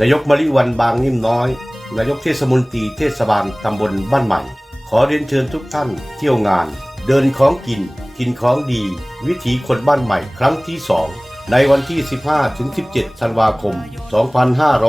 นายกมริวันบางนิ่มน้อย นายกเทศมนตรีเทศบาลตำบลบ้านใหม่ ขอเรียนเชิญทุกท่านเที่ยวงาน เดินของกิน กินของดี วิถีคนบ้านใหม่ครั้งที่2ในวันที่ 15 ถึง 17 ธันวาคม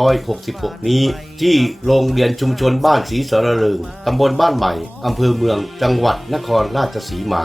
2566 นี้ ที่โรงเรียนชุมชนบ้านศรีสระเริง ตำบลบ้านใหม่ อำเภอเมือง จังหวัดนครราชสีมา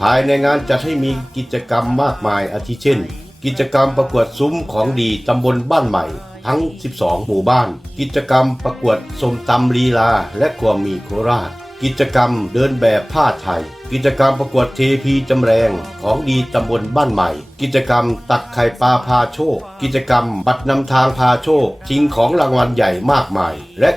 ภายในงานจะให้มีกิจกรรมมากมายอาทิเช่น กิจกรรมประกวดซุ้มของดีตำบลบ้านใหม่ ทั้ง 12 หมู่บ้าน กิจกรรมประกวดสมตำลีลา และความมีโคราช กิจกรรมเดินแบบผ้าไทย กิจกรรมประกวดเทพีจำแรงของดีตำบลบ้านใหม่ กิจกรรมตักไข่ปลาพาโชค กิจกรรมบัตรนำทางพาโชคชิงของรางวัลใหญ่มากมาย และ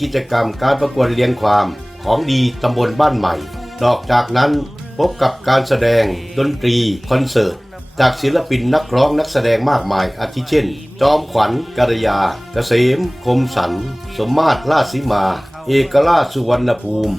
กิจกรรมการประกวดเรียงความของดีตำบลบ้านใหม่ นอกจากนั้นพบกับการแสดงดนตรีคอนเสิร์ต จากศิลปินนักร้องนักแสดงมากมายอาทิเช่น จอมขวัญกัลยา เกษม คมสัน สมมาตรราชสีมา เอกราชสุวรรณภูมิ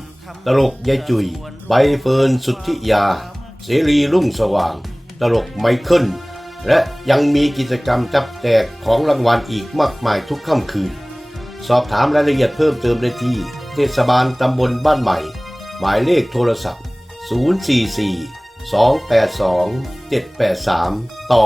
ตลกยายจุย ใบเฟิร์นสุทธิยา เสรีรุ่งสว่าง ตลกไมเคิล และยังมีกิจกรรมจับแจกของรางวัลอีกมากมายทุกค่ำคืน สอบถามรายละเอียดเพิ่มเติมได้ที่ เทศบาลตำบลบ้านใหม่ หมายเลขโทรศัพท์ 044 282 783 ต่อ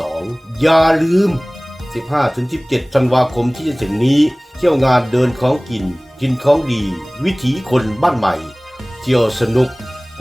12 อย่าลืม 15-17 ธันวาคมที่จะถึงนี้เที่ยวงานเดินของกิน กินของดี วิถีคนบ้านใหม่ เที่ยวสนุก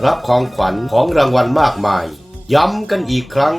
รับของขวัญของรางวัลมากมาย ย้ำกันอีกครั้ง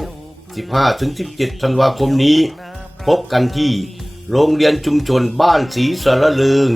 15-17 ธันวาคมนี้ พบกันที่โรงเรียนชุมชนบ้านศรีสระเลือง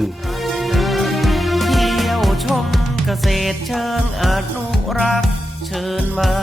เที่ยวชมเกษตรเชิงอนุรักษ์ ชิญมา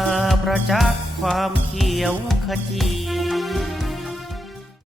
ประจักษ์ความเขียวขจี